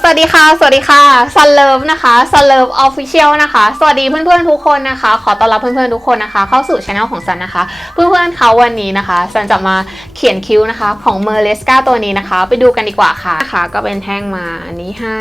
สวัสดีค่ะ สวัสดีค่ะซันเลิฟนะคะซันเลิฟออฟฟิเชียลนะคะ สวัสดีเพื่อนๆทุกคนนะคะ ขอต้อนรับเพื่อนๆทุกคนนะคะ เข้าสู่ช anel ของซันนะคะ เพื่อนๆเขาวันนี้นะคะซันจะมาเขียนคิ้วนะคะ ของเมอร์เลสกาตัวนี้นะคะ ไปดูกันดีกว่าค่ะนะคะ ก็เป็นแท่งมาอันนี้ให้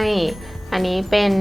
อันนี้เป็น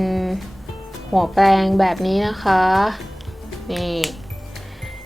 หัวแปรงแบบนี้นะคะ นี่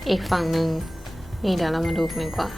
อีกฝั่งหนึ่งนี่เดี๋ยวเรามาดูกันดีกว่า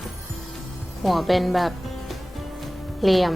หัวเป็นแบบเหลี่ยม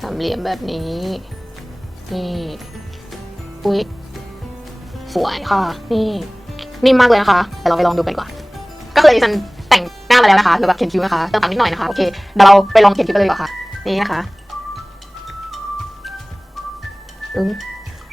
สามเหลี่ยมแบบนี้ นี่อุ้ยสวยค่ะ นี่นิ่มมากเลยนะคะเดี๋ยวเราไปลองดูกันดีกว่า ก็คือดิฉันแต่งหน้ามาแล้วนะคะหรือแบบเขียนคิ้วนะคะเติมปากนิดหน่อยนะคะโอเคเดี๋ยวเราไปลองเขียนคิ้วกันเลยดีกว่าค่ะนี่นะคะอืม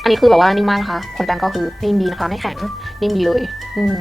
อันนี้คือแบบว่านิ่มมากนะคะคนแปรงก็คือนิ่มดีนะคะ ไม่แข็งนิ่มดีเลย อืม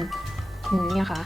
อืมนี่นะคะ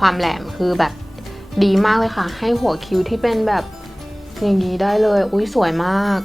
ความแหลมคือแบบดีมากเลยค่ะ ให้หัวคิ้วที่เป็นแบบอย่างนี้ได้เลย อุ้ยสวยมาก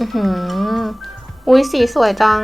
อือหือ อุ้ยสีสวยจัง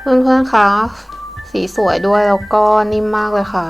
เพื่อนๆคะสีสวยด้วยแล้วก็นิ่มมากเลยค่ะ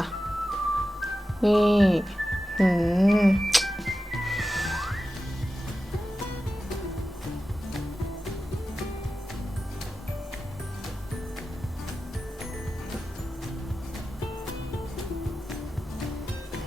นี่ หืม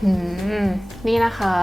หืมนี่นะคะ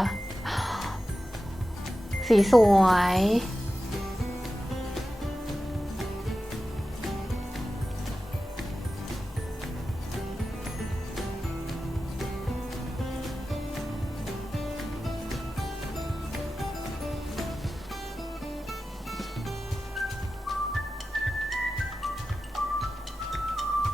สีสวย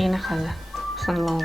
นี่นะคะสันลอง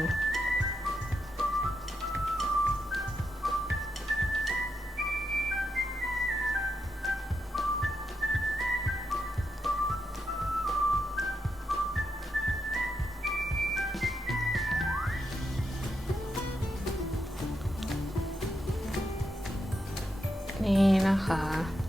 นี่นะคะ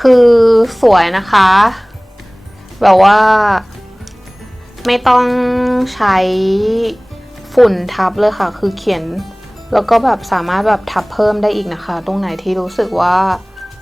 คือสวยนะคะ แบบว่าไม่ต้องใช้ฝุ่นทับเลยค่ะ คือเขียน แล้วก็แบบสามารถแบบทับเพิ่มได้อีกนะคะ ตรงไหนที่รู้สึกว่า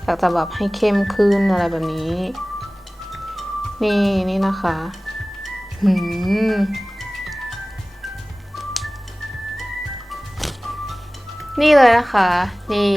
อยากจะแบบให้เข้มขึ้นอะไรแบบนี้ นี่นี่นะคะหืมนี่เลยนะคะ นี่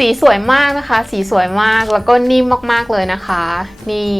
สีสวยมากนะคะ สีสวยมากแล้วก็นิ่มมากๆเลยนะคะ นี่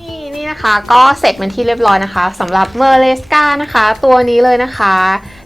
นี่นี่นะคะก็เสร็จเป็นที่เรียบร้อยนะคะสำหรับเมอร์เลสกานะคะ ตัวนี้เลยนะคะ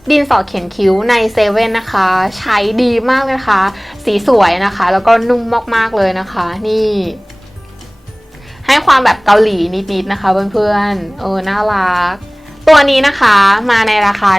ดินสอเขียนคิ้วในเซเว่นนะคะ ใช้ดีมากเลยนะคะ สีสวยนะคะ แล้วก็นุ่มมากๆเลยนะคะ นี่ ให้ความแบบเกาหลีนิดๆนะคะเพื่อนๆเออน่ารัก ตัวนี้นะคะมาในราคา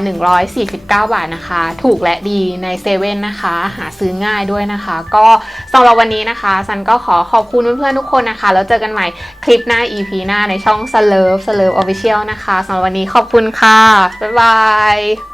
149 บาทนะคะ ถูกและดีในเซเว่นนะคะ หาซื้อง่ายด้วยนะคะ ก็สำหรับวันนี้นะคะซันก็ขอขอบคุณเพื่อนๆทุกคนนะคะ แล้วเจอกันใหม่คลิปหน้า EP หน้าในช่อง s l e r v s l e r v Official นะคะสำหรับวันนี้ขอบคุณค่ะ บ๊ายบาย